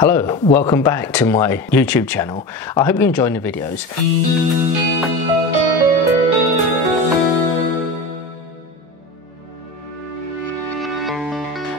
Hello, welcome back to my YouTube channel. I hope you're enjoying the videos.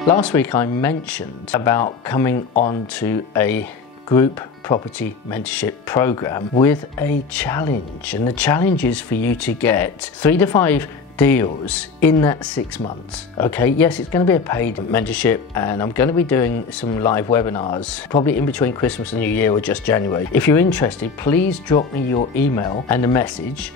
Last week I mentioned about coming on to a group property mentorship program with a challenge and the challenge is for you to get three to five deals in that six months. Okay, yes, it's going to be a paid mentorship, and I'm going to be doing some live webinars probably in between Christmas and New Year or just January. If you're interested, please drop me your email and a message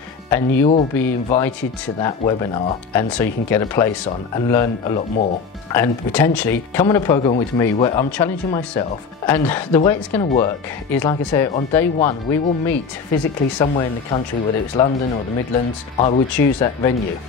and you will be invited to that webinar and so you can get a place on and learn a lot more and potentially come on a program with me where I'm challenging myself and the way it's going to work is like I say on day one we will meet physically somewhere in the country whether it's London or the Midlands I will choose that venue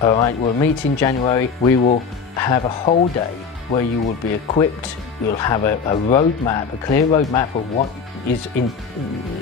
all right, we'll meet in January. We will have a whole day where you will be equipped. You'll have a, a roadmap, a clear roadmap of what is in,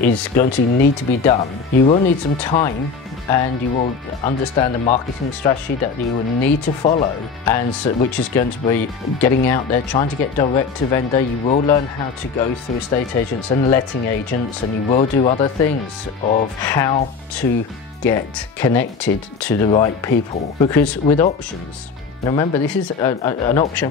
is going to need to be done. You will need some time and you will understand the marketing strategy that you will need to follow and so, which is going to be getting out there trying to get direct to vendor you will learn how to go through estate agents and letting agents and you will do other things of how to get connected to the right people. Because with options, remember this is a, a, an option,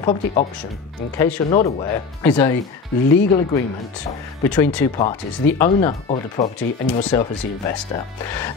property option, in case you're not aware, is a legal agreement between two parties, the owner of the property and yourself as the investor.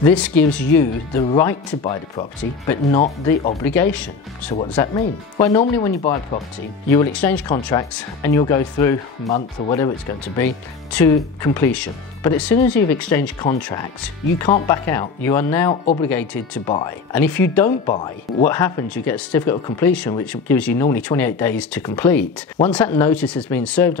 This gives you the right to buy the property, but not the obligation. So what does that mean? Well, normally when you buy a property, you will exchange contracts and you'll go through a month or whatever it's going to be to completion. But as soon as you've exchanged contracts, you can't back out. You are now obligated to buy. And if you don't buy, what happens? You get a certificate of completion, which gives you normally 28 days to complete. Once that notice has been served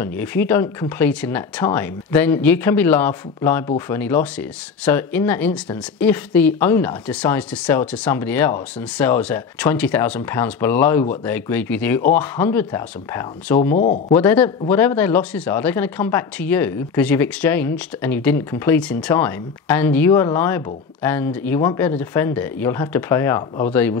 on you, if you don't complete in that time, then you can be liable for any losses. So in that instance, if the owner decides to sell to somebody else and sells at £20,000 below what they agreed with you, or £100,000 or more, whatever their losses are, they're going to come back to you because you've exchanged and you didn't complete in time, and you are liable and you won't be able to defend it. You'll have to play up or they will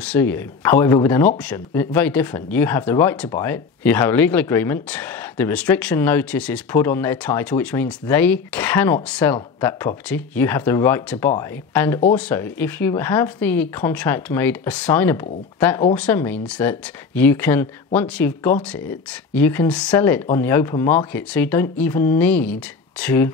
sue you. However, with an option, very different. You have the right to buy it, you have a legal agreement, the restriction notice is put on their title, which means they cannot sell that property. You have the right to buy. And also, if you have the contract made assignable, that also means that you can, once you've got it, you can sell it on the open market. So you don't even need to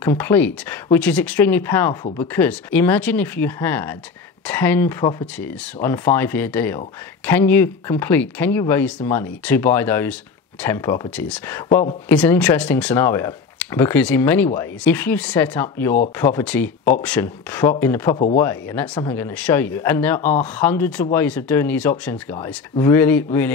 complete, which is extremely powerful because imagine if you had 10 properties on a five year deal. Can you complete, can you raise the money to buy those 10 properties? Well, it's an interesting scenario because in many ways if you set up your property option pro- in the proper way and that's something i'm going to show you and there are hundreds of ways of doing these options guys really really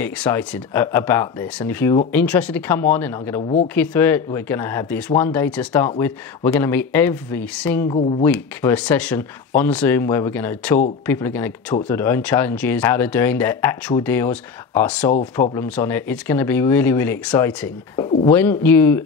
excited about this. And if you're interested to come on and i'm going to walk you through it we're going to have this one day to start with. We're going to meet every single week for a session on zoom where we're going to talk people are going to talk through their own challenges how they're doing their actual deals our solve problems on it. It's going to be really really exciting. When you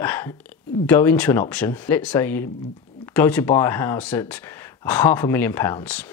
go into an option, let's say you go to buy a house at half a million pounds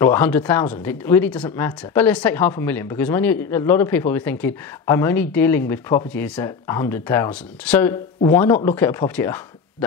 or 100,000, it really doesn't matter. But let's take half a million because many, a lot of people are thinking, I'm only dealing with properties at 100,000. So why not look at a property at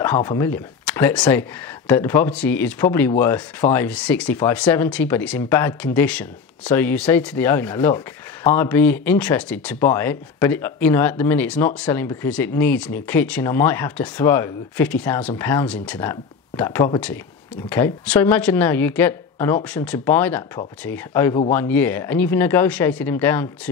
half a million? Let's say that the property is probably worth 560, 570, but it's in bad condition. So you say to the owner, look, I'd be interested to buy it, but it, you know, at the minute it's not selling because it needs new kitchen. I might have to throw fifty thousand pounds into that that property. Okay, so imagine now you get an option to buy that property over one year, and you've negotiated him down to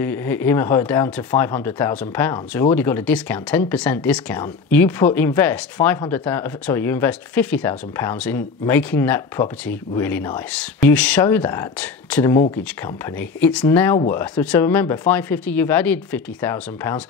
him or her down to five hundred thousand pounds. You've already got a discount, ten percent discount. You put invest five hundred thousand. Sorry, you invest fifty thousand pounds in making that property really nice. You show that to the mortgage company. It's now worth. So remember, five fifty. You've added fifty thousand pounds.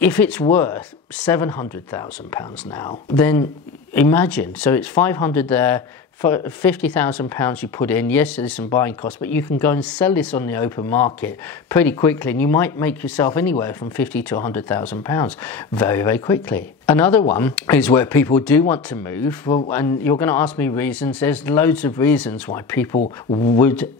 If it's worth seven hundred thousand pounds now, then imagine. So it's five hundred there for £50,000 you put in, yes, there's some buying costs, but you can go and sell this on the open market pretty quickly and you might make yourself anywhere from 50 to £100,000 very, very quickly. Another one is where people do want to move, and you're going to ask me reasons. There's loads of reasons why people would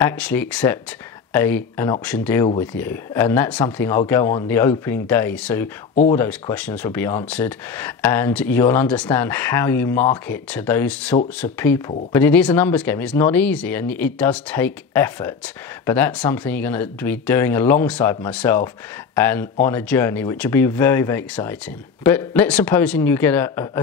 actually accept a, an option deal with you. And that's something I'll go on the opening day. So all those questions will be answered and you'll understand how you market to those sorts of people. But it is a numbers game. It's not easy and it does take effort. But that's something you're going to be doing alongside myself and on a journey, which will be very, very exciting. But let's suppose you get a, a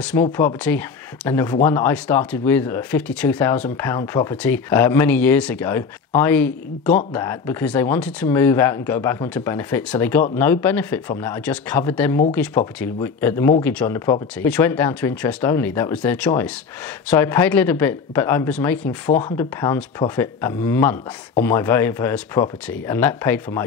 small property and the one that I started with, a £52,000 property uh, many years ago, I got that because they wanted to move out and go back onto benefit, so they got no benefit from that. I just covered their mortgage property, uh, the mortgage on the property, which went down to interest only. That was their choice. So I paid a little bit, but I was making £400 profit a month on my very first property, and that paid for my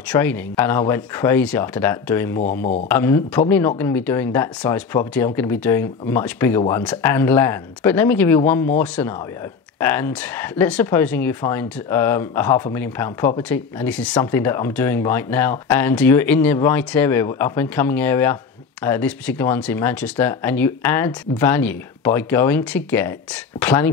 training. And I went crazy after that, doing more and more. I'm probably not going to be doing that size property. I'm going to be doing much bigger ones and land. But let me give you one more scenario. And let's supposing you find um, a half a million pound property, and this is something that I'm doing right now, and you're in the right area, up and coming area. Uh, this particular one's in Manchester, and you add value by going to get planning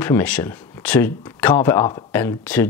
permission to carve it up and to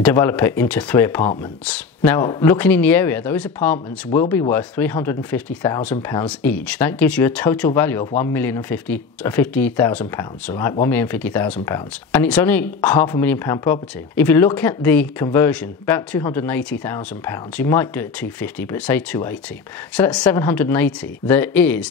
develop it into three apartments. Now, looking in the area, those apartments will be worth £350,000 each. That gives you a total value of £1,050,000, uh, all right? £1,050,000. And it's only half a million pound property. If you look at the conversion, about £280,000, you might do it 250, but say 280. So that's 780. There is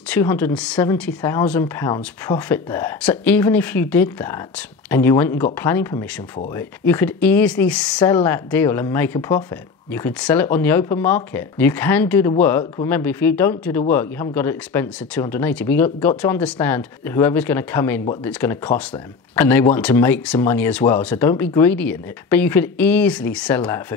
£270,000 profit there. So even if you did that, and you went and got planning permission for it, you could easily sell that deal and make a profit. You could sell it on the open market. You can do the work. Remember, if you don't do the work, you haven't got an expense of 280. But you've got to understand whoever's going to come in, what it's going to cost them. And they want to make some money as well. So don't be greedy in it. But you could easily sell that for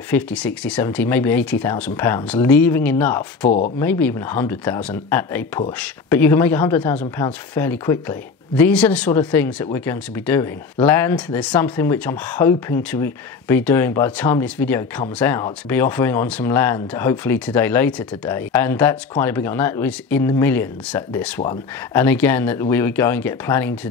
50, 60, 70, maybe 80,000 pounds, leaving enough for maybe even 100,000 at a push. But you can make 100,000 pounds fairly quickly. These are the sort of things that we're going to be doing. Land, there's something which I'm hoping to be doing by the time this video comes out, be offering on some land, hopefully today, later today. And that's quite a big one. That was in the millions at this one. And again, that we would go and get planning to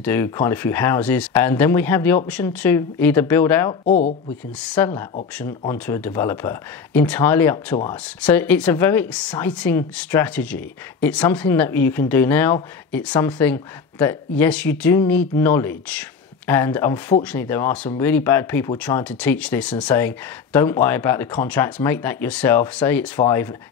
do quite a few houses. And then we have the option to either build out or we can sell that option onto a developer. Entirely up to us. So it's a very exciting strategy. It's something that you can do now. It's something that yes, you do need knowledge. And unfortunately, there are some really bad people trying to teach this and saying, don't worry about the contracts, make that yourself. Say it's five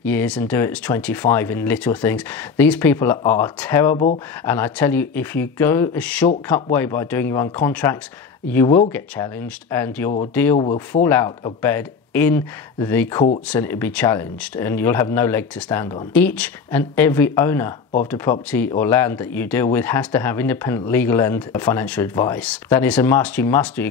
years and do it as 25 in little things. These people are terrible. And I tell you, if you go a shortcut way by doing your own contracts, you will get challenged and your deal will fall out of bed in the courts and it'll be challenged and you'll have no leg to stand on. Each and every owner of the property or land that you deal with has to have independent legal and financial advice. That is a must. You must do your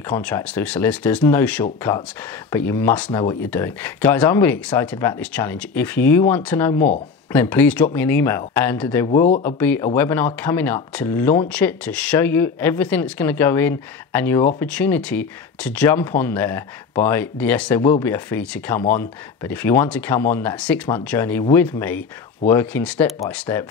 contracts through solicitors, no shortcuts, but you must know what you're doing. Guys, I'm really excited about this challenge. If you want to know more, then please drop me an email. And there will be a webinar coming up to launch it, to show you everything that's going to go in and your opportunity to jump on there by, yes, there will be a fee to come on. But if you want to come on that six month journey with me, working step by step,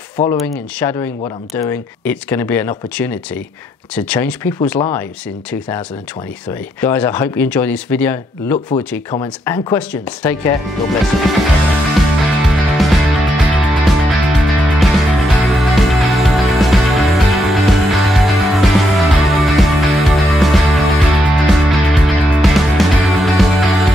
following and shadowing what I'm doing, it's going to be an opportunity to change people's lives in 2023. Guys, I hope you enjoyed this video. Look forward to your comments and questions. Take care. God bless you.